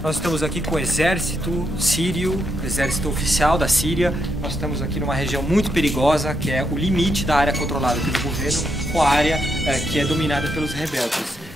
Nós estamos aqui com o exército sírio, exército oficial da Síria. Nós estamos aqui numa região muito perigosa, que é o limite da área controlada pelo governo com a área eh, que é dominada pelos rebeldes.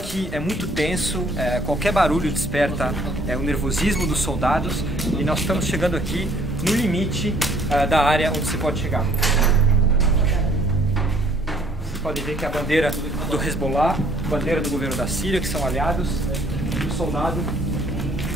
Aqui é muito tenso, é, qualquer barulho desperta é, o nervosismo dos soldados e nós estamos chegando aqui no limite é, da área onde se pode chegar. Vocês podem ver que a bandeira do Hezbollah, bandeira do governo da Síria, que são aliados, o soldado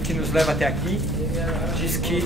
que nos leva até aqui diz que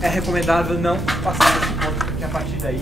é recomendável não passar desse ponto, porque a partir daí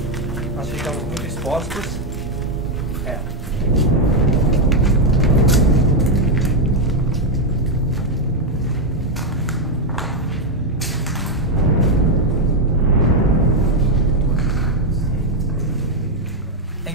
nós ficamos muito expostos.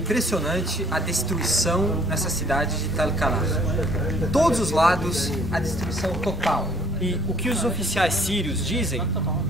Impressionante a destruição nessa cidade de Talcalar. Todos os lados, a destruição total. E o que os oficiais sírios dizem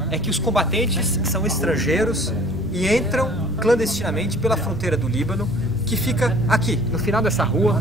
é que os combatentes são estrangeiros e entram clandestinamente pela fronteira do Líbano, que fica aqui, no final dessa rua,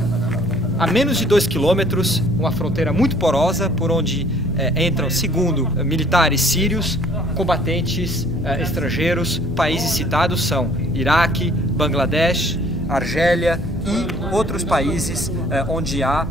a menos de dois quilômetros, uma fronteira muito porosa, por onde é, entram, segundo militares sírios, combatentes é, estrangeiros. Países citados são Iraque, Bangladesh, Argélia e outros países é, onde há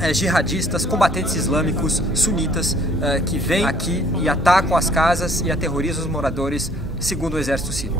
é, jihadistas, combatentes islâmicos sunitas é, que vêm aqui e atacam as casas e aterrorizam os moradores, segundo o exército sírio.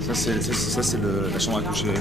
Ça, c'est ça, c'est- la chambre à coucher.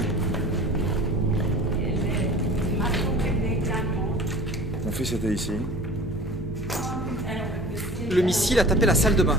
Mon fils était ici. le missile a tapé la salle de bain.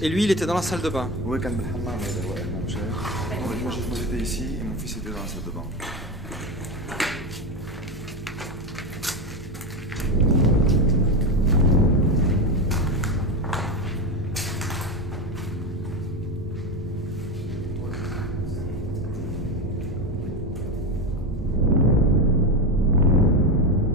Et lui, il était dans la salle de bain. Et mon fils était dans la salle de bain.